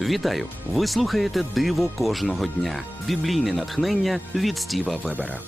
Вітаю! Ви слухаєте Диво кожного дня. Біблійне натхнення від Стіва Вебера.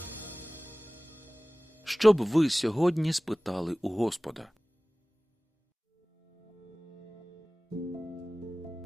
Що б ви сьогодні спитали у Господа?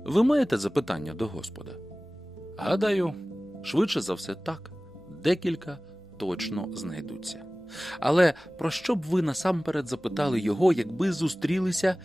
Ви маєте запитання до Господа? Гадаю, швидше за все так. Декілька точно знайдуться. Але про що б ви насамперед запитали його, якби зустрілися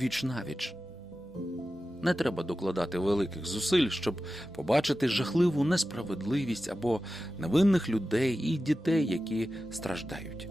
віч навіч? Не треба докладати великих зусиль, щоб побачити жахливу несправедливість або невинних людей і дітей, які страждають.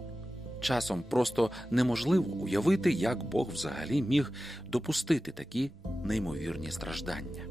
Часом просто неможливо уявити, як Бог взагалі міг допустити такі неймовірні страждання.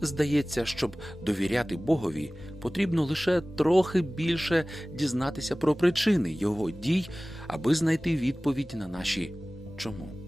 Здається, щоб довіряти Богові, потрібно лише трохи більше дізнатися про причини його дій, аби знайти відповідь на наші чому.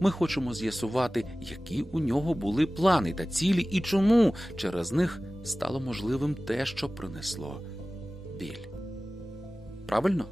Ми хочемо з'ясувати, які у нього були плани та цілі, і чому через них стало можливим те, що принесло біль. Правильно?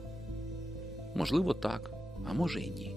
Можливо, так, а може й ні.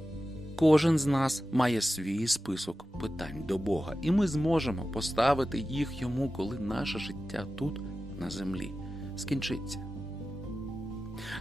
Кожен з нас має свій список питань до Бога, і ми зможемо поставити їх йому, коли наше життя тут, на землі, скінчиться.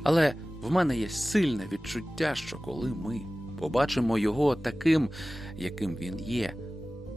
Але в мене є сильне відчуття, що коли ми побачимо його таким, яким він є,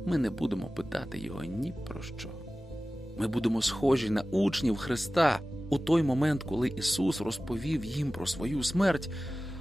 ми не будемо питати його ні про що. Ми будемо схожі на учнів Христа у той момент, коли Ісус розповів їм про свою смерть,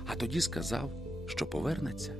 а тоді сказав, що повернеться.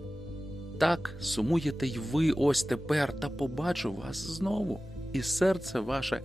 Так сумуєте й ви ось тепер, та побачу вас знову, і серце ваше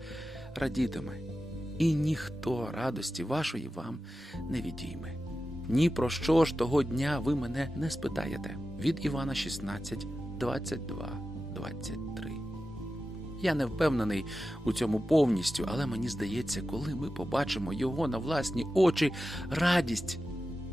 радітиме, і ніхто радості вашої вам не відійме. Ні про що ж того дня ви мене не спитаєте. Від Івана 16, 22, 23. Я не впевнений у цьому повністю, але мені здається, коли ми побачимо його на власні очі, радість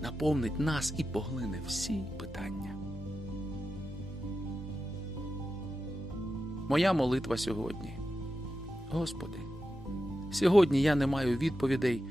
наповнить нас і поглине всі питання. Моя молитва сьогодні. Господи, сьогодні я не маю відповідей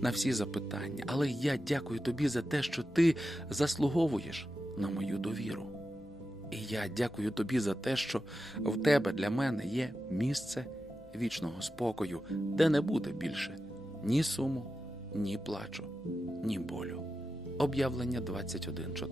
на всі запитання, але я дякую тобі за те, що ти заслуговуєш на мою довіру. І я дякую тобі за те, що в тебе для мене є місце вічного спокою, де не буде більше ні суму, ні плачу, ні болю. Об'явлення 21.4.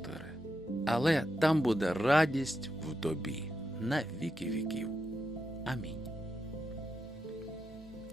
Але там буде радість в тобі на віки віків. Амінь.